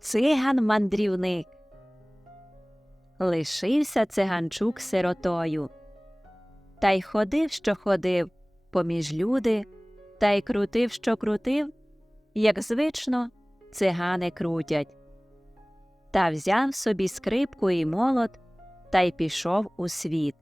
Циган мандрівник. Лишився циганчук сиротою. Та й ходив, що ходив, поміж люди, та й крутив, що крутив, як звично, цигани крутять. Та взяв собі скрипку і молот та й пішов у світ.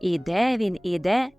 Іде він іде,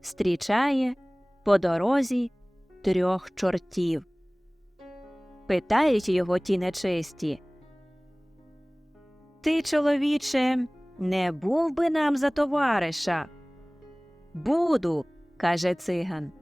стрічає по дорозі трьох чортів. Питають його ті нечисті. Ти, чоловіче, не був би нам за товариша? Буду, каже циган.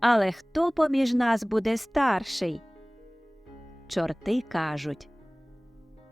Але хто поміж нас буде старший? Чорти кажуть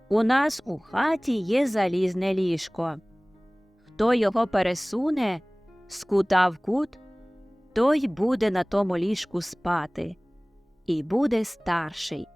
У нас у хаті є залізне ліжко. Хто його пересуне з в кут, той буде на тому ліжку спати і буде старший.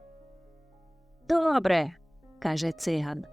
Добре, каже циган.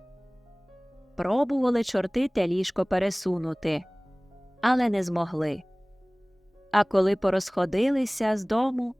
Пробували чорти те ліжко пересунути, але не змогли. А коли порозходилися з дому,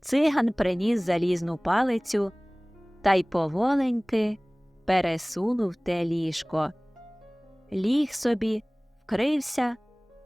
циган приніс залізну палицю та й поволеньки пересунув те ліжко. Ліг собі, вкрився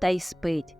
та й спить.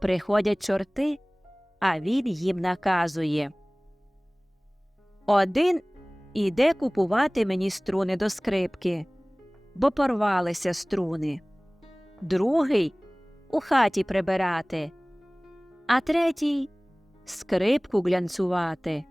Приходять чорти, а він їм наказує. Один іде купувати мені струни до скрипки, бо порвалися струни. Другий у хаті прибирати, а третій скрипку глянцювати.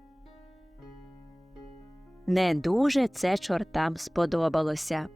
Не дуже це чортам сподобалося.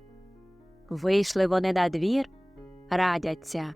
Вийшли вони на двір, радяться,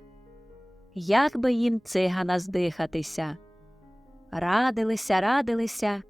як би їм цигана здихатися. Радилися, радилися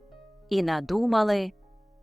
і надумали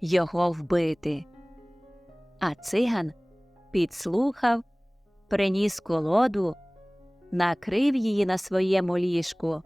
його вбити. А циган підслухав, приніс колоду, накрив її на своєму ліжку,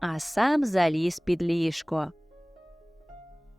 а сам заліз під ліжко.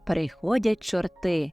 Приходять чорти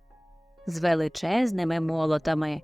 з величезними молотами,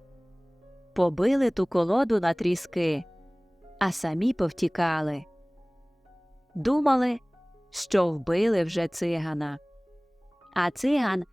побили ту колоду на тріски, а самі повтікали. Думали, що вбили вже цигана. А циган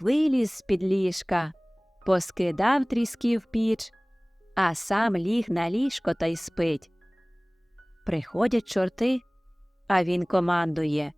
виліз з під ліжка, поскидав тріски в піч, а сам ліг на ліжко та й спить. Приходять чорти, а він командує.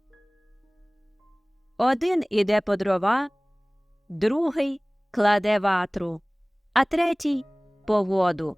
Один іде по дрова, другий кладе ватру, а третій по воду.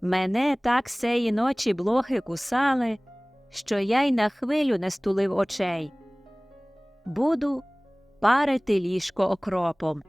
Мене так сеї ночі блохи кусали, що я й на хвилю не стулив очей. Буду парити ліжко окропом.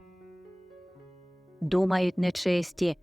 Думають нечисті.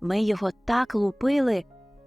Ми його так лупили,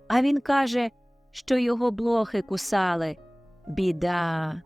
а він каже, що його блохи кусали. Біда.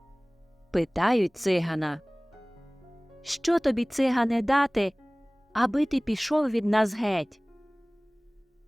Питають цигана. Що тобі, цигане, дати, аби ти пішов від нас геть?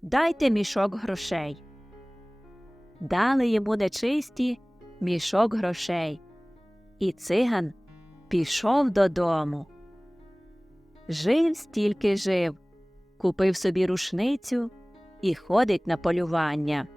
Дайте мішок грошей. Дали йому нечисті мішок грошей, і циган пішов додому. Жив стільки жив, купив собі рушницю і ходить на полювання.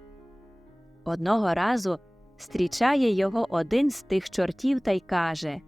Одного разу зустрічає його один з тих чортів та й каже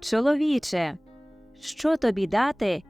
Чоловіче, що тобі дати,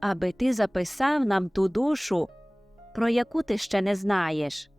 аби ти записав нам ту душу, про яку ти ще не знаєш?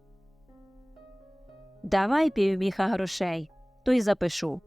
Давай півміха грошей, то й запишу,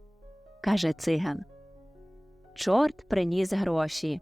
каже циган. Чорт приніс гроші,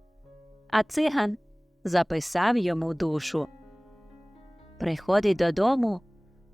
а циган записав йому душу. Приходить додому,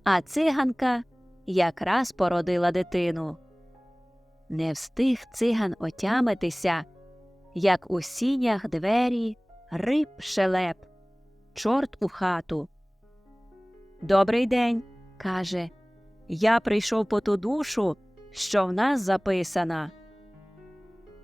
а циганка якраз породила дитину. Не встиг циган отямитися, як у сінях двері риб шелеп, чорт у хату. Добрий день, каже. Я прийшов по ту душу, що в нас записана.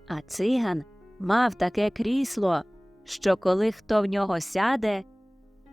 А циган мав таке крісло, що коли хто в нього сяде,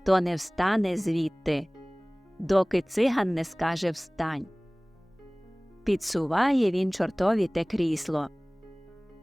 то не встане звідти, доки циган не скаже встань. Підсуває він чортові те крісло.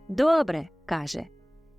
Добре, каже,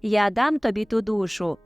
я дам тобі ту душу,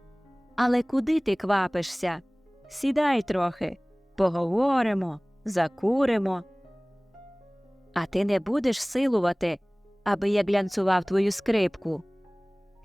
але куди ти квапишся? Сідай трохи, поговоримо, закуримо. А ти не будеш силувати, аби я глянцював твою скрипку?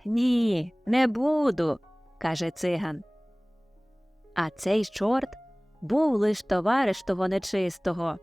Ні, не буду, каже циган. А цей чорт був лиш товариш того нечистого,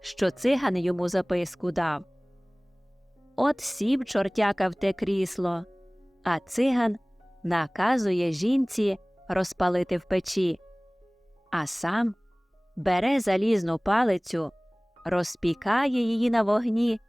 що циган йому записку дав. От сів чортяка в те крісло, а циган наказує жінці розпалити в печі, а сам бере залізну палицю, розпікає її на вогні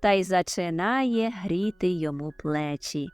та й зачинає гріти йому плечі.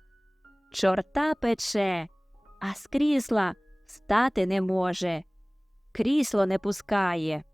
Чорта пече, а з крісла стати не може. Крісло не пускає.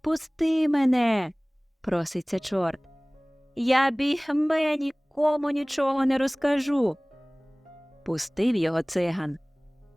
Пусти мене, проситься чорт. Я бігме нікому нічого не розкажу. Пустив його циган.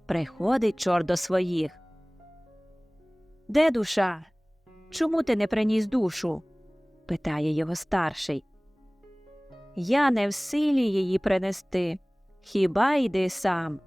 Приходить чорт до своїх. Де душа? Чому ти не приніс душу? питає його старший. Я не в силі її принести. Хіба йди сам,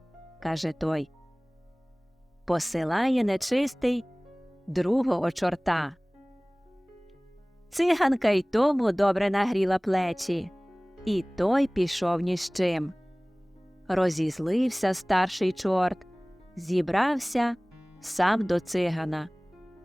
каже той. Посилає нечистий другого чорта. Циганка й тому добре нагріла плечі, і той пішов ні з чим. Розізлився старший чорт, зібрався сам до цигана.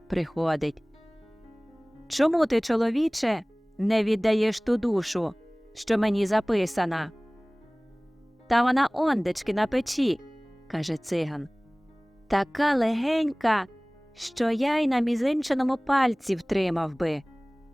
Приходить. Чому ти, чоловіче, не віддаєш ту душу, що мені записана? Та вона ондечки на печі, каже циган. Така легенька, що я й на мізинченому пальці втримав би,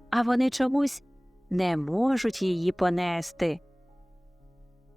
а вони чомусь не можуть її понести.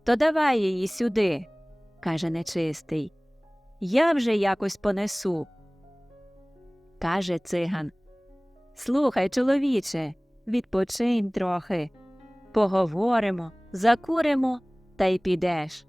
То давай її сюди, каже нечистий. Я вже якось понесу. Каже циган. Слухай, чоловіче, відпочинь трохи. Поговоримо, закуримо та й підеш.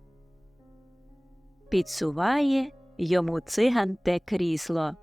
Підсуває йому циган те крісло.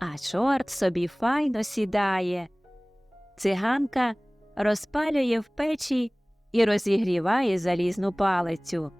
А чорт собі файно сідає. Циганка розпалює в печі і розігріває залізну палицю.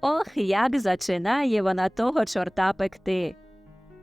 Ох, як зачинає вона того чорта пекти.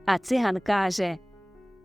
А циган каже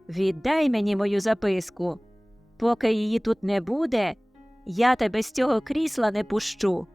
Віддай мені мою записку. Поки її тут не буде, я тебе з цього крісла не пущу.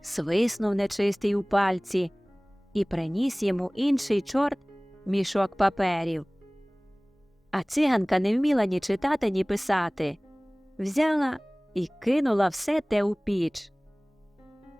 Свиснув нечистий у пальці і приніс йому інший чорт мішок паперів. А циганка не вміла ні читати, ні писати. Взяла і кинула все те у піч.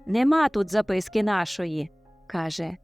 Нема тут записки нашої, каже.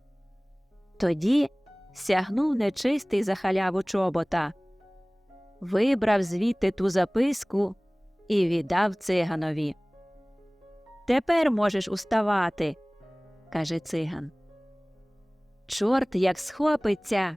Тоді сягнув нечистий за халяву чобота, вибрав звідти ту записку і віддав циганові. Тепер можеш уставати, каже циган. Чорт як схопиться,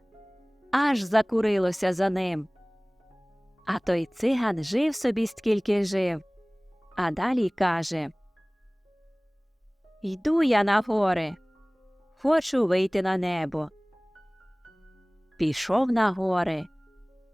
аж закурилося за ним. А той циган жив собі скільки жив, а далі каже Йду я на гори, хочу вийти на небо. Пішов на гори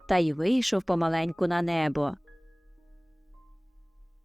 та й вийшов помаленьку на небо.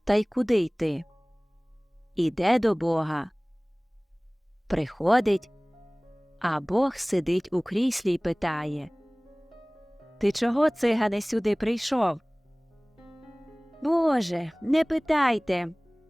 Та й куди йти? Іде до Бога. Приходить, а Бог сидить у кріслі й питає Ти чого, цигане, сюди прийшов? Боже, не питайте,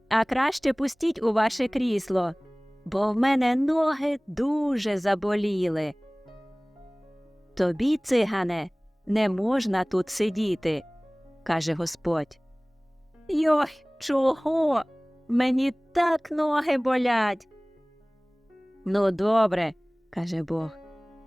а краще пустіть у ваше крісло, бо в мене ноги дуже заболіли. Тобі, цигане, не можна тут сидіти, каже Господь. Йой, чого? Мені так ноги болять. Ну, добре, каже Бог.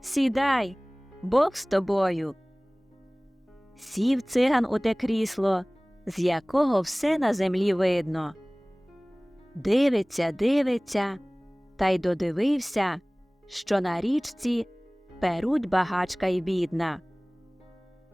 Сідай, Бог з тобою. Сів циган у те крісло, з якого все на землі видно. Дивиться, дивиться, та й додивився, що на річці перуть багачка й бідна.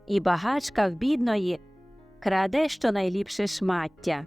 І багачка в бідної краде щонайліпше шмаття.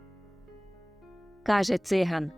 Каже циган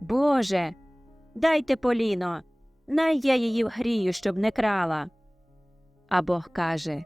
Боже, дайте поліно, най я її вгрію, щоб не крала. А Бог каже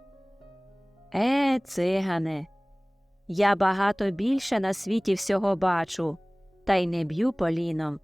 Е, цигане, я багато більше на світі всього бачу, та й не б'ю поліном.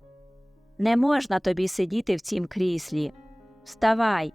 Не можна тобі сидіти в цім кріслі. Вставай.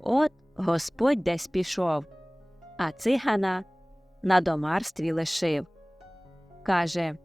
От Господь десь пішов, а цигана на домарстві лишив. Каже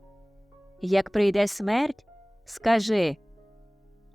Як прийде смерть, скажи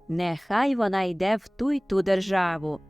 Нехай вона йде в ту й ту державу,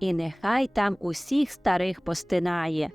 і нехай там усіх старих постинає.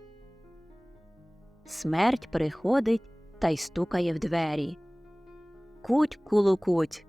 Смерть приходить та й стукає в двері. Куть кулукуть.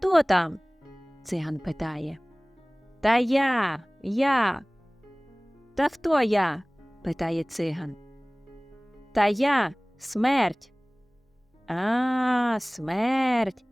Хто там? циган питає. Та я, я. Та хто я? питає циган. Та я смерть. А, смерть.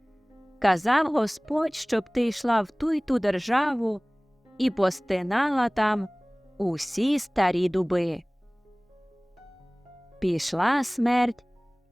Казав Господь, щоб ти йшла в ту й ту державу і постинала там усі старі дуби. Пішла смерть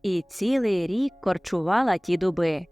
і цілий рік корчувала ті дуби.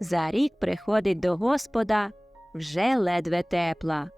За рік приходить до Господа вже ледве тепла.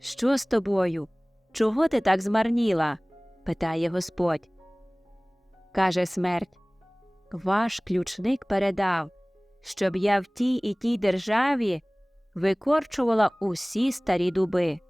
Що з тобою? Чого ти так змарніла? питає Господь. Каже смерть. Ваш ключник передав, щоб я в тій і тій державі викорчувала усі старі дуби.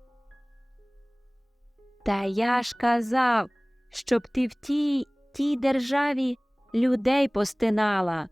Та я ж казав, щоб ти в тій тій державі людей постинала,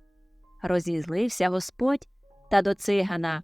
розізлився Господь та до цигана.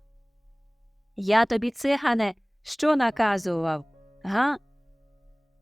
Я тобі, цигане, що наказував? Га?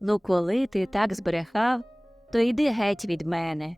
Ну, коли ти так збрехав, то йди геть від мене.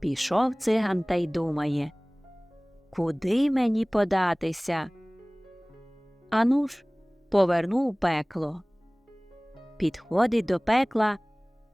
Пішов циган та й думає Куди мені податися? Ану ж, повернув пекло. Підходить до пекла,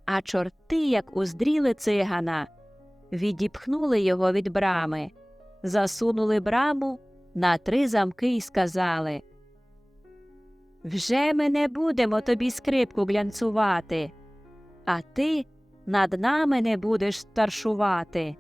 а чорти, як уздріли цигана, відіпхнули його від брами, засунули браму на три замки й сказали Вже ми не будемо тобі скрипку глянцувати, а ти над нами не будеш старшувати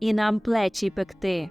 і нам плечі пекти.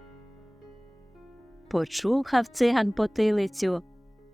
Почухав циган потилицю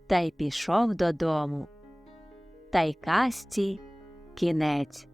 та й пішов додому. Та й касті кінець.